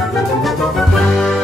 Música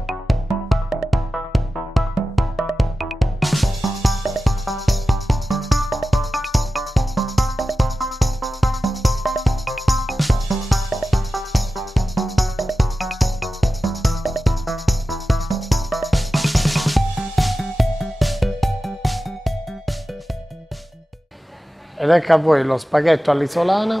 Ed ecco a voi lo spaghetto all'isolana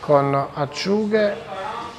con acciughe,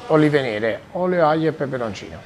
olive nere, olio, aglio e peperoncino.